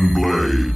Demon Blade.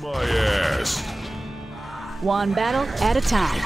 My ass. One battle at a time.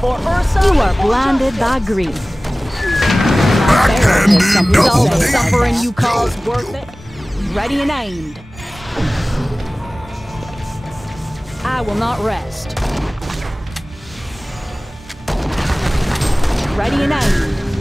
For Ursa, you are blinded by greed. My barrel has something to double say. D. Suffering you cause worth it. Ready and aimed. I will not rest. Ready and aimed.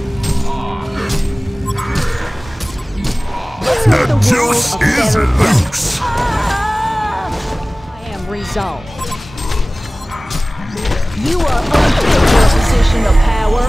The the juice a is loose. I am resolved. You are unfit for a position of power.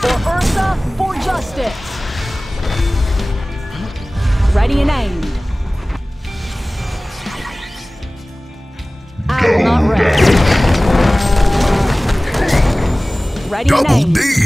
For Ursa, for justice. Ready and aimed. I will not rest. Ready and Double aimed. D's.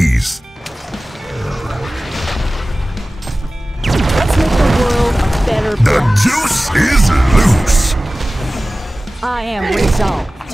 I am resolved.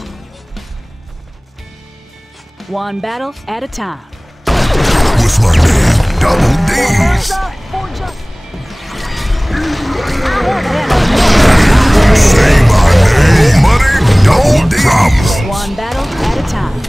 One battle at a time. What's my name? Double D's. Ursa, for justice. Say my name. Money, double D's. One battle at a time.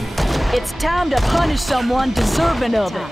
It's time to punish someone deserving of it.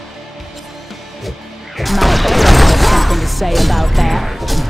My barrel has something to say about that.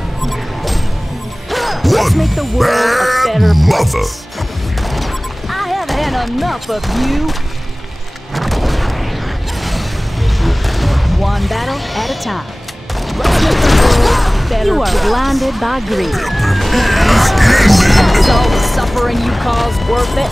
Let's make the world a bad better mother. I have had enough of you. One battle at a time. Let's make the world a better You are blinded by greed. Is all the suffering you cause worth it?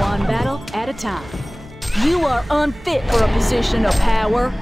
One battle at a time. You are unfit for a position of power.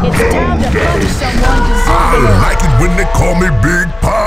It's time to punish someone deserving I like it when they call me Big Papa.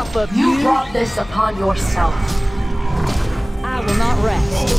Enough of You you. brought this upon yourself. I will not rest.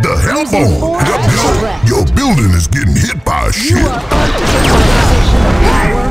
The Hellbourne. Help Your building is getting hit by a ship. are unfit for a position of power.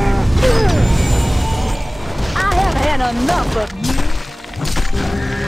I have had enough of you.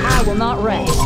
I will not rest.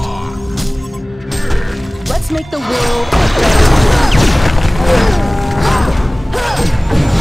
Let's make the world a better place.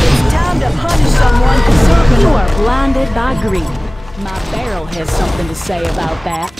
It's time to punish someone deserving. You are blinded by greed. My barrel has something to say about that.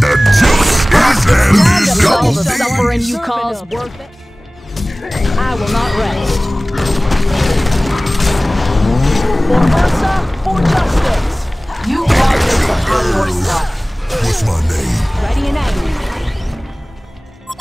The juice is Time to. Double the suffering you cause worth it. I will not rest. For Ursa, for justice. You this upon yourself. What's my name? Ready and aiming.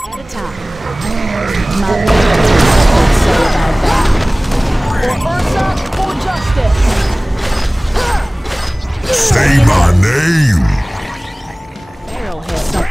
At a time. My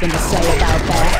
something to say about that.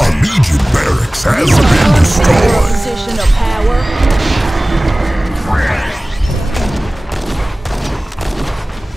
A Legion barracks has You been destroyed. position of power.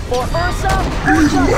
For Ursa, justice.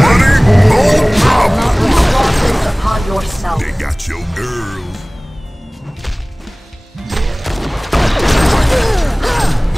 Money, more problems. You brought this upon yourself. They got your girl.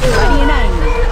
Ready and aiming.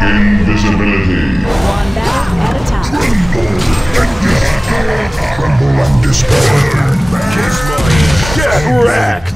Invisibility. One battle at a time. And despair. Get wrecked.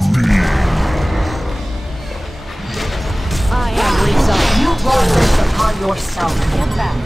I am resolved. You brought this upon yourself. Get back.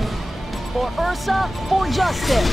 For Ursa, for justice.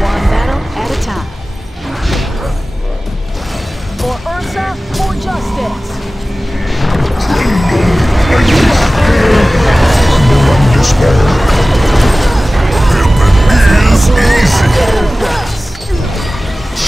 One battle at a time. For Ursa, for justice.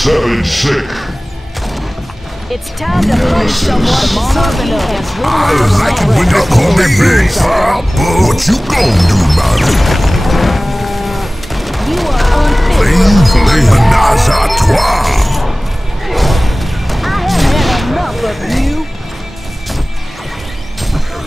Savage sick. It's time to punish someone deserving of it. I like it when they call me Big Papa. What you gonna do about it? You are unfit. Plain ménage à trois. I have had enough of you.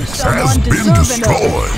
Has Someone been deserving of it. destroyed.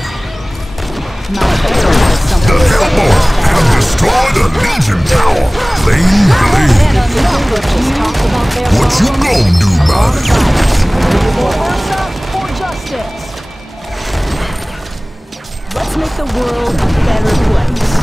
My barrel has something The Hellbourne have destroyed the Legion Tower. Flame Blade. And another just talk about their What you gonna do about it? For justice. Let's make the world a better place.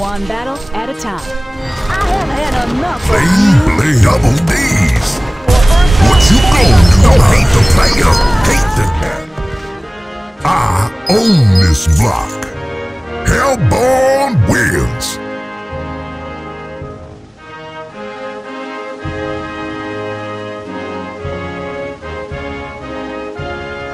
One battle at a time. I have had enough of Flame Blade. Double D's. What you gonna do? Don't hate the player. Hate the cat. I own this block.